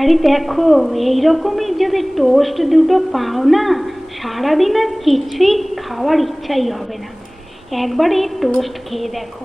আরে দেখো, এইরকমই যদি টোস্ট দুটো পাও না, সারাদিন আর কিছুই খাওয়ার ইচ্ছাই হবে না। একবার এই টোস্ট খেয়ে দেখো।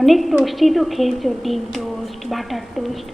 অনেক টোস্টই তো খেয়েছো, ডিম টোস্ট বাটার টোস্ট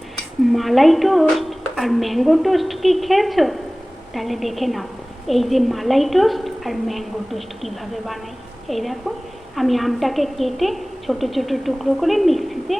মালাই টোস্ট আর ম্যাঙ্গো টোস্ট কি খেয়েছো? তাহলে দেখে নাও, এই যে মালাই টোস্ট আর ম্যাঙ্গো টোস্ট কীভাবে বানাই। এই দেখো, আমি আমটাকে কেটে ছোট ছোট টুকরো করে মিক্সিতে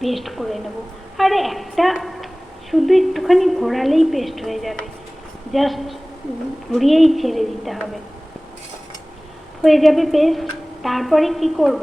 পেস্ট করে নেব। আর একটা শুধু একটুখানি ঘোরালেই পেস্ট হয়ে যাবে। জাস্ট ঘুরিয়েই ছেড়ে দিতে হবে। হয়ে যাবে পেস্ট তারপরে কি করব?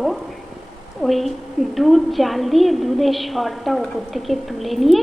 ওই দুধ জাল দিয়ে দুধের সরটা ওপর থেকে তুলে নিয়ে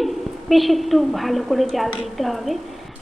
বেশ একটু ভালো করে জাল দিতে হবে।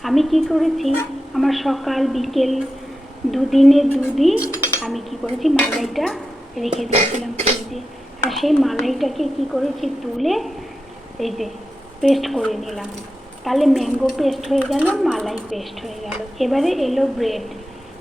আমি কি করেছি? আমার সকাল, বিকেল দুদিনে দুদিন আমি কি করেছি? মালাইটা রেখে দিয়েছিলাম ফ্রিজে। আর সেই মালাইটাকে কি করেছি? তুলে এই যে পেস্ট করে নিলাম। তাহলে ম্যাঙ্গো পেস্ট হয়ে গেল, মালাই পেস্ট হয়ে গেল। এবারে এলো ব্রেড।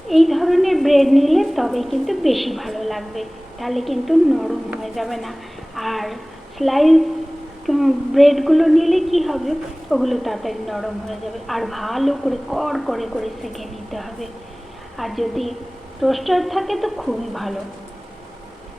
এই ধরনের ব্রেড নিলে তবে কিন্তু বেশি ভালো লাগবে। তাহলে কিন্তু নরম হয়ে যাবে না। আর স্লাইস ব্রেডগুলো নিলে কি হবে? ওগুলো তাড়াতাড়ি নরম হয়ে যাবে। আর ভালো করে কড় করে করে সেঁকে নিতে হবে। আর যদি টোস্টার থাকে তো খুবই ভালো।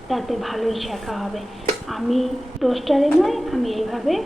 তাতে ভালোই শেখা হবে। আমি টোস্টারে নয়, আমি এইভাবে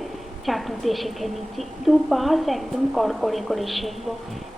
চাটুতে শেখে নিচ্ছি দু পাশ একদম কড়কড়ে করে শেখবো।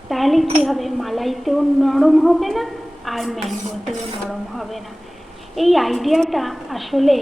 তাহলে কি হবে? মালাইতেও নরম হবে না আর ম্যাঙ্গোতেও নরম হবে না। এই আইডিয়াটা আসলে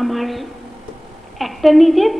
আমার একটা নিজের,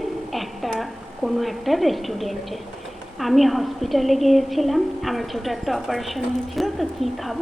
একটা কোনো একটা রেস্টুরেন্টের। আমি হসপিটালে গিয়েছিলাম, আমার ছোট একটা অপারেশন হয়েছিল, তো কী খাব?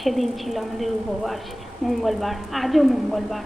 সেদিন ছিল আমাদের উপবাস, মঙ্গলবার, আজও মঙ্গলবার।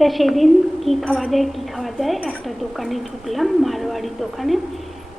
তা সেদিন কি খাওয়া যায়, কি খাওয়া যায়, একটা দোকানে ঢুকলাম, মারোয়ারি দোকানে।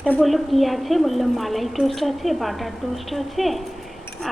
তা বলল, কি আছে? বলল, মালাই টোস্ট আছে, বাটার টোস্ট আছে,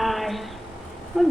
আর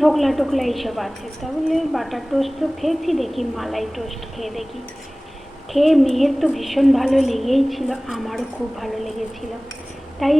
ঢোকলা টোকলা এইসব আছে। তা বললে বাটার টোস্ট তো খেয়েছি, দেখি মালাই টোস্ট খেয়ে দেখি। খেয়ে মেয়ের তো ভীষণ ভালো লেগেই ছিল, আমারও খুব ভালো লেগেছিল। তাই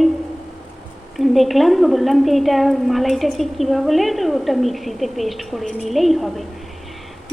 দেখলাম, বললাম যে এটা মালাইটাকে কীভাবে বলে, ওটা মিক্সিতে পেস্ট করে নিলেই হবে।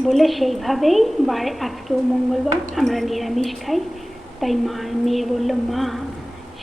বলে সেইভাবেই বাড়ি আজকেও মঙ্গলবার আমরা নিরামিষ খাই। তাই মা মেয়ে বলল, মা,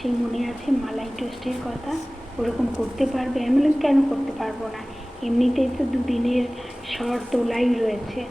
সেই মনে আছে মালাই টোস্টের কথা? ওরকম করতে পারবে? আমি বললাম, কেন করতে পারব না? এমনিতেই তো দুদিনের শর তোলাই রয়েছে।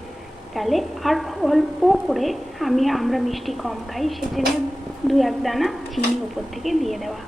তাহলে আর অল্প করে আমি আমরা মিষ্টি কম খাই। সেজন্য দু এক দানা চিনি ওপর থেকে দিয়ে দেওয়া।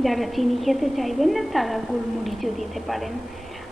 যারা চিনি খেতে চাইবেন না, তারা গোলমরিচও দিতে পারেন।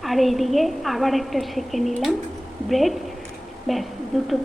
আর এইদিকে আবার একটা সেকে নিলাম। ব্রেড ব্যাস, দুটো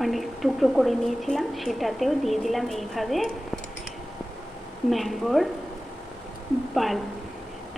মানে টুকরো করে নিয়েছিলাম, সেটাতেও দিয়ে দিলাম এইভাবে ম্যাঙ্গোর পাল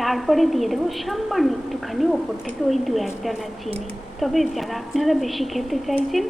তারপরে দিয়ে দেবো সামান্য একটুখানি ওপর থেকে ওই দু এক দানা চিনি। তবে যারা আপনারা বেশি খেতে চাইছেন,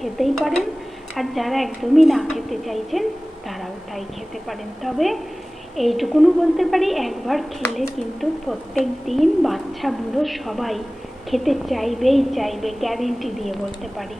খেতেই পারেন, আর যারা একদমই না খেতে চাইছেন, তারাও তাই খেতে পারেন। তবে এইটুকুনও বলতে পারি, একবার খেলে কিন্তু প্রত্যেক দিন বাচ্চা বুড়ো সবাই খেতে চাইবেই চাইবে গ্যারেন্টি দিয়ে বলতে পারি।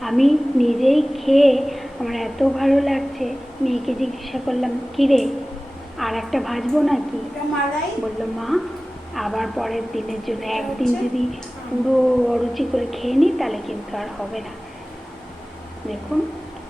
আমি নিজেই খেয়ে আমার এত ভালো লাগছে মেয়েকে জিজ্ঞাসা করলাম কিরে আর একটা ভাজবো নাকি? বলল মা আবার পরের দিনের জন্য একদিন যদি পুরো অরুচি করে খেয়ে নিই তাহলে কিন্তু আর হবে না। দেখুন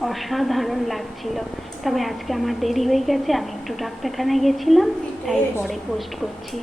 অসাধারণ লাগছিল। তবে আজকে আমার দেরি হয়ে গেছে আমি একটু ডাক্তারখানায় গেছিলাম তাই পরে পোস্ট করছি।